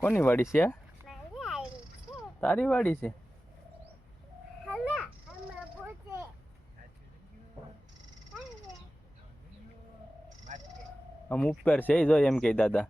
કોની વાડી છે આ? તારી વાડી છે આમ ઉપર છે જો એમ કે દાદા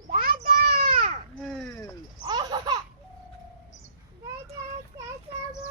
દાદા ચાચાબો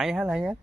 અહીં હાલ અહીં હાલ.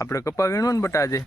આપણે કપા વીણવાનું બટા આજે?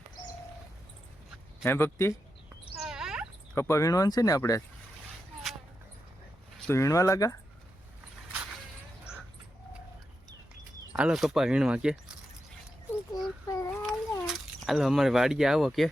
હે ભક્તિ? કપા વીણવાનું છે ને આપણે? તો વીણવા લાગા? હાલો કપા વીણવા કે. હાલો અમારી વાડીએ આવો કે.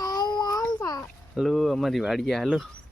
હાલો અમારી વાડીએ હાલો હાલે.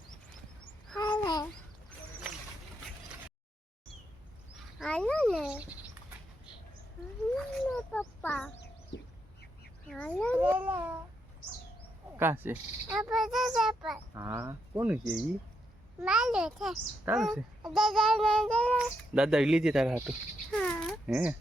હાલો ને હાલો પપ્પા હાલો ને કા છે હા કોનું છે ઈ માલે છે તારું છે દાદા દાદા દાદા લીધી તારા હાટું હા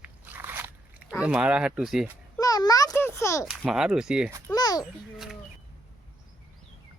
એટલે મારા હાટું છે ને માથું છે મારું છે નહીં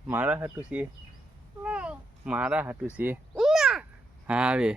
મારા હાટું છે મારા હાટું છે ના હા આવે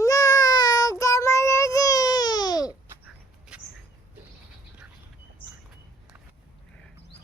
ના તમારું છે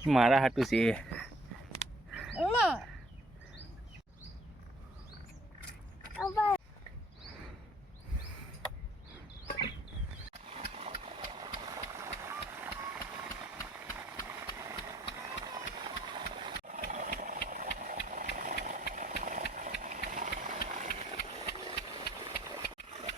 મારા હાટું છે.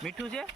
મીઠું છે?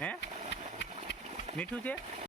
હે? મીઠું છે?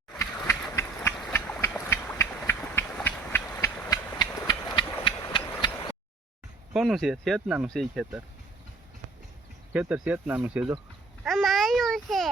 કોનું છે? શેતનાનું છે ખેતર. ખેતર શેતનાનું છે જો. અમારું છે.